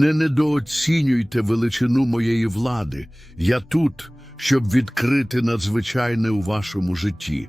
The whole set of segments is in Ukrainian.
Не недооцінюйте величину моєї влади. Я тут, щоб відкрити надзвичайне у вашому житті,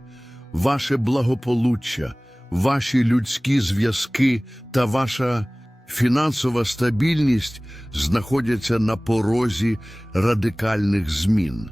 ваше благополуччя, ваші людські зв'язки та ваша фінансова стабільність знаходяться на порозі радикальних змін.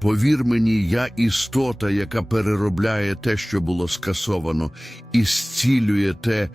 Повір мені, я істота, яка переробляє те, що було скасовано, і зцілює те,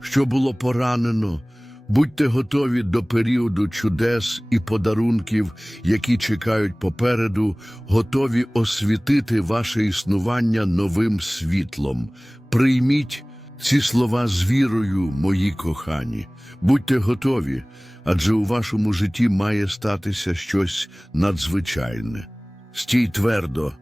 що було поранено. Будьте готові до періоду чудес і подарунків, які чекають попереду, готові освітити ваше існування новим світлом. Прийміть ці слова з вірою, мої кохані. Будьте готові, адже у вашому житті має статися щось надзвичайне. Стій твердо,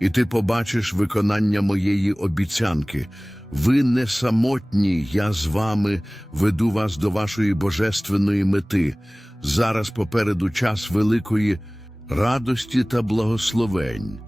і ти побачиш виконання моєї обіцянки. Ви не самотні, я з вами веду вас до вашої божественної мети. Зараз попереду час великої радості та благословень.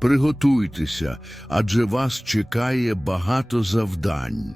Приготуйтеся, адже вас чекає багато завдань.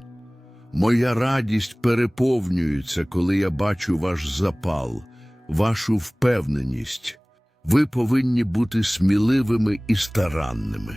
Моя радість переповнюється, коли я бачу ваш запал, вашу впевненість. Ви повинні бути сміливими і старанними.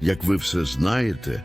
Як ви все знаєте,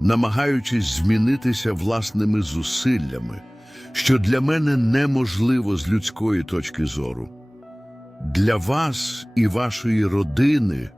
намагаючись змінитися власними зусиллями, що для мене неможливо з людської точки зору. Для вас і вашої родини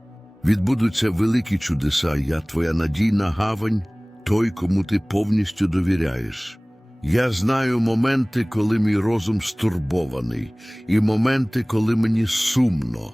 відбудуться великі чудеса. Я твоя надійна гавань, той, кому ти повністю довіряєш. Я знаю моменти, коли мій розум стурбований, і моменти, коли мені сумно.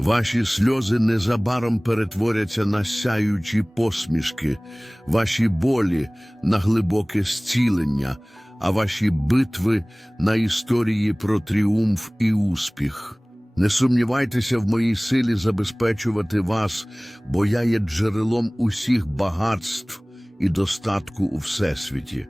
Ваші сльози незабаром перетворяться на сяючі посмішки, ваші болі на глибоке зцілення, а ваші битви на історії про тріумф і успіх. Не сумнівайтеся в моїй силі забезпечувати вас, бо я є джерелом усіх багатств і достатку у всесвіті.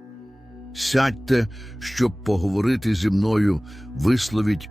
Сядьте, щоб поговорити зі мною, висловіть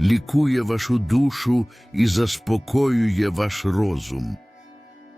лікує вашу душу і заспокоює ваш розум.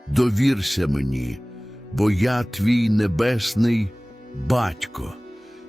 Довірся мені, бо я твій небесний батько.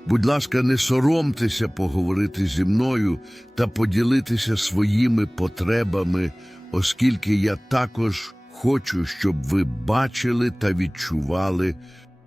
Будь ласка, не соромтеся поговорити зі мною та поділитися своїми потребами, оскільки я також хочу, щоб ви бачили та відчували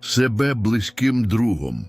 себе близьким другом.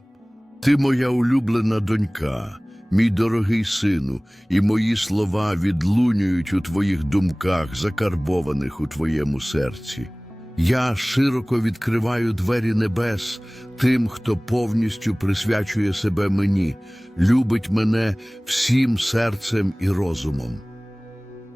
Ти моя улюблена донька, мій дорогий сину, і мої слова відлунюють у твоїх думках, закарбованих у твоєму серці. Я широко відкриваю двері небес тим, хто повністю присвячує себе мені, любить мене всім серцем і розумом.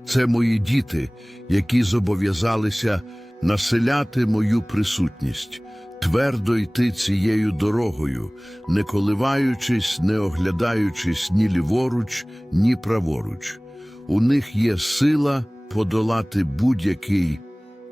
Це мої діти, які зобов'язалися населяти мою присутність, твердо йти цією дорогою, не коливаючись, не оглядаючись ні ліворуч, ні праворуч. У них є сила подолати будь-який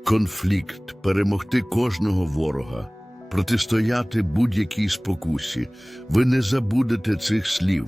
конфлікт, перемогти кожного ворога, протистояти будь-якій спокусі. Ви не забудете цих слів.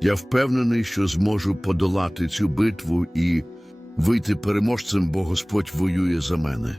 Я впевнений, що зможу подолати цю битву і вийти переможцем, бо Господь воює за мене.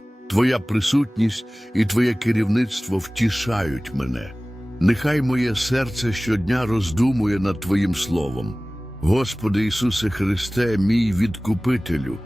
Твоя присутність і твоє керівництво втішають мене. Нехай моє серце щодня роздумує над Твоїм словом. Господи Ісусе Христе, мій відкупителю,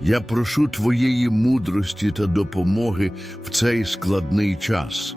я прошу Твоєї мудрості та допомоги в цей складний час.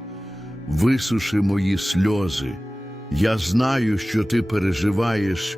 Висуши мої сльози. Я знаю, що ти переживаєш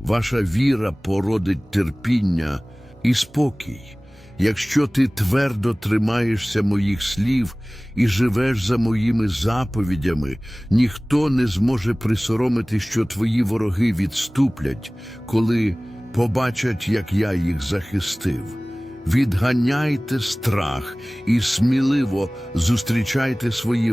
Ваша віра породить терпіння і спокій. Якщо ти твердо тримаєшся моїх слів і живеш за моїми заповідями, ніхто не зможе присоромити, що твої вороги відступлять, коли побачать, як я їх захистив. Відганяйте страх і сміливо зустрічайте свої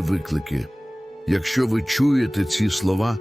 виклики. Якщо ви чуєте ці слова,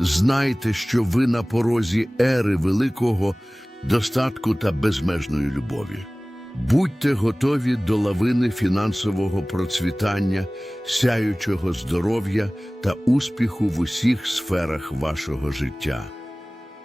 знайте, що ви на порозі ери великого достатку та безмежної любові. Будьте готові до лавини фінансового процвітання, сяючого здоров'я та успіху в усіх сферах вашого життя.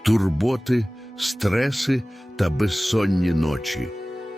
Турботи, стреси та безсонні ночі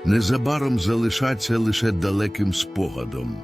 незабаром залишаться лише далеким спогадом.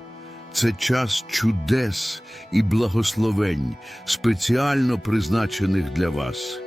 Це час чудес і благословень, спеціально призначених для вас.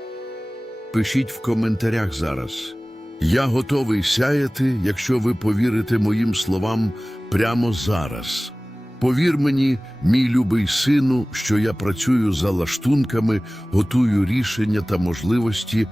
Пишіть в коментарях зараз. Я готовий сяяти, якщо ви повірите моїм словам прямо зараз. Повір мені, мій любий сину, що я працюю за лаштунками, готую рішення та можливості,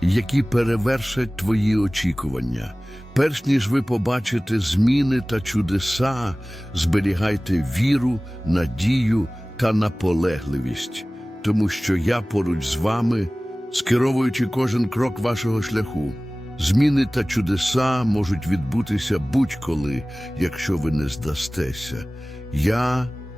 які перевершать твої очікування. Перш ніж ви побачите зміни та чудеса, зберігайте віру, надію та наполегливість, тому що я поруч з вами, скеровуючи кожен крок вашого шляху. Зміни та чудеса можуть відбутися будь-коли, якщо ви не здастеся. Я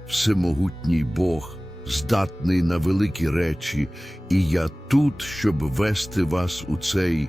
всемогутній Бог, здатний на великі речі, і я тут, щоб вести вас у цей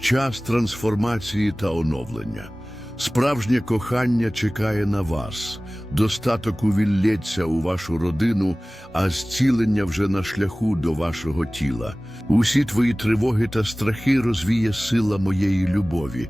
час трансформації та оновлення. Справжнє кохання чекає на вас, достаток увілється у вашу родину, а зцілення вже на шляху до вашого тіла. Усі твої тривоги та страхи розвіє сила моєї любові.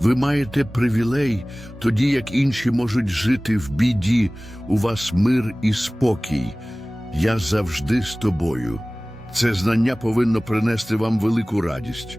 Ви маєте привілей, тоді як інші можуть жити в біді, у вас мир і спокій. Я завжди з тобою. Це знання повинно принести вам велику радість.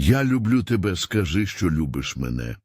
Я люблю тебе, скажи, що любиш мене.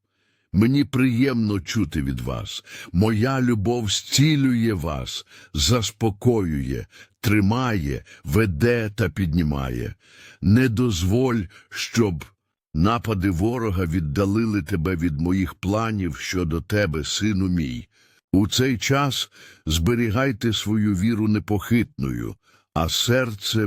Мені приємно чути від вас. Моя любов зцілює вас, заспокоює, тримає, веде та піднімає. Не дозволь, щоб напади ворога віддалили тебе від моїх планів щодо тебе, сину мій. У цей час зберігайте свою віру непохитною, а серце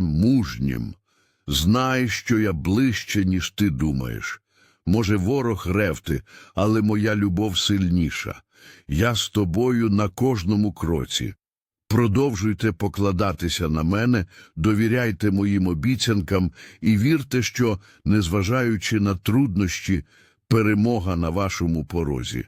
мужнім. Знай, що я ближче, ніж ти думаєш. Може, ворог ревти, але моя любов сильніша. Я з тобою на кожному кроці. Продовжуйте покладатися на мене, довіряйте моїм обіцянкам і вірте, що, незважаючи на труднощі, перемога на вашому порозі.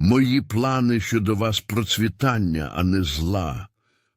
Мої плани щодо вас процвітання, а не зла.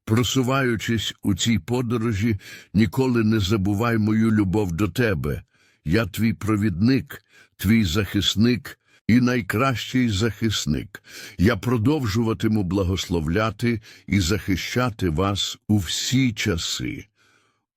Просуваючись у цій подорожі, ніколи не забувай мою любов до тебе. Я твій провідник, твій захисник і найкращий захисник. Я продовжуватиму благословляти і захищати вас у всі часи.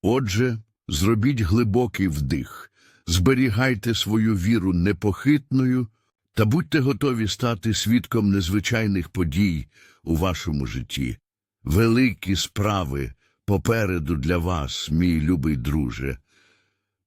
Отже, зробіть глибокий вдих, зберігайте свою віру непохитною та будьте готові стати свідком незвичайних подій у вашому житті. Великі справи попереду для вас, мій любий друже.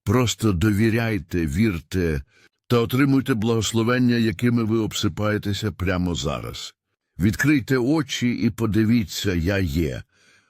Просто довіряйте, вірте та отримуйте благословення, якими ви обсипаєтеся прямо зараз. Відкрийте очі і подивіться, я є.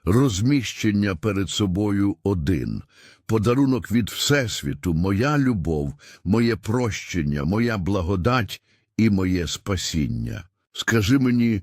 Розміщення перед собою один. Подарунок від Всесвіту, моя любов, моє прощення, моя благодать і моє спасіння. Скажи мені,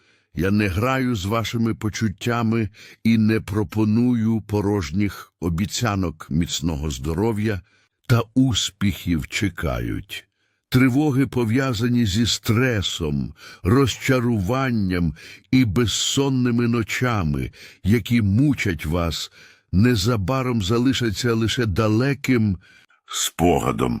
Я не граю з вашими почуттями і не пропоную порожніх обіцянок міцного здоров'я та успіхів чекають. Тривоги пов'язані зі стресом, розчаруванням і безсонними ночами, які мучать вас, незабаром залишаться лише далеким спогадом.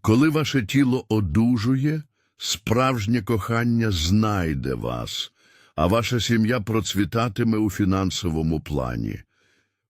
Коли ваше тіло одужує, справжнє кохання знайде вас, а ваша сім'я процвітатиме у фінансовому плані.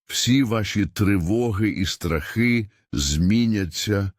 Всі ваші тривоги і страхи зміняться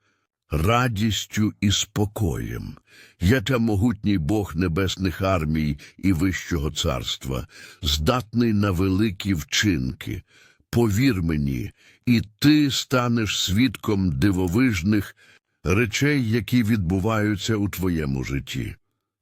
радістю і спокоєм. Я та могутній Бог небесних армій і Вищого царства, здатний на великі вчинки. Повір мені, і ти станеш свідком дивовижних речей, які відбуваються у твоєму житті.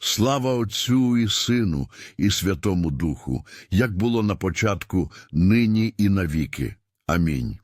Слава Отцю і Сину, і Святому Духу, як було на початку, нині і навіки. Амінь.